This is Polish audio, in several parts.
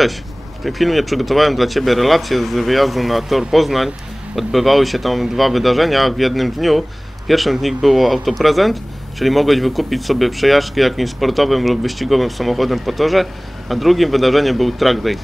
Cześć. W tym filmie przygotowałem dla Ciebie relację z wyjazdu na Tor Poznań. Odbywały się tam dwa wydarzenia w jednym dniu. Pierwszym z nich było autoprezent, czyli mogłeś wykupić sobie przejażdżkę jakimś sportowym lub wyścigowym samochodem po torze, a drugim wydarzeniem był track day.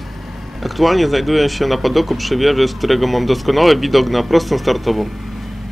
Aktualnie znajduję się na padoku przy wieży, z którego mam doskonały widok na prostą startową.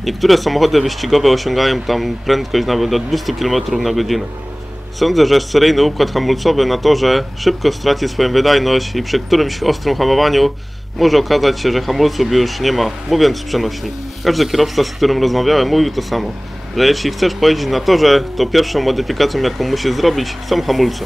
Niektóre samochody wyścigowe osiągają tam prędkość nawet do 200 km na godzinę. Sądzę, że seryjny układ hamulcowy na torze szybko straci swoją wydajność i przy którymś ostrym hamowaniu może okazać się, że hamulców już nie ma, mówiąc przenośni. Każdy kierowca, z którym rozmawiałem, mówił to samo, że jeśli chcesz pojeździć na torze, to pierwszą modyfikacją, jaką musisz zrobić, są hamulce.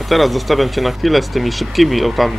A teraz zostawiam Cię na chwilę z tymi szybkimi autami.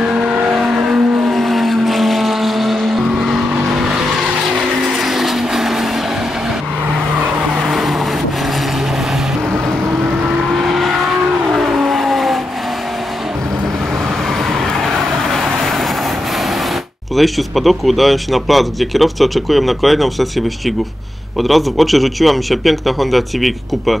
Zejściu z padoku udałem się na plac, gdzie kierowcy oczekują na kolejną sesję wyścigów. Od razu w oczy rzuciła mi się piękna Honda Civic Coupe.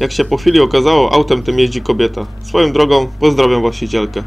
Jak się po chwili okazało, autem tym jeździ kobieta. Swoją drogą pozdrawiam właścicielkę.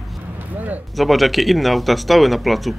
Zobacz jakie inne auta stały na placu.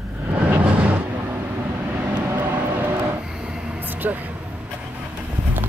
Z Czech.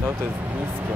No to jest niskie.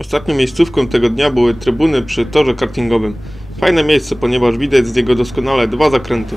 Ostatnią miejscówką tego dnia były trybuny przy torze kartingowym. Fajne miejsce, ponieważ widać z niego doskonale dwa zakręty.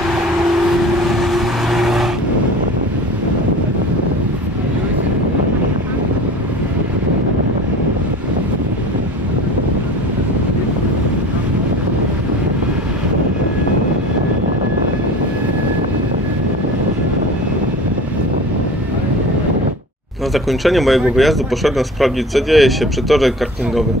Zakończenie mojego wyjazdu poszedłem sprawdzić, co dzieje się przy torze kartingowym,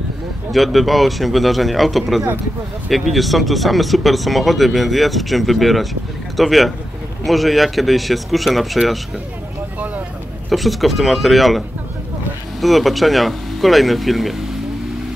gdzie odbywało się wydarzenie Autoprezent. Jak widzisz, są tu same super samochody, więc jest w czym wybierać. Kto wie, może ja kiedyś się skuszę na przejażdżkę. To wszystko w tym materiale. Do zobaczenia w kolejnym filmie.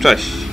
Cześć!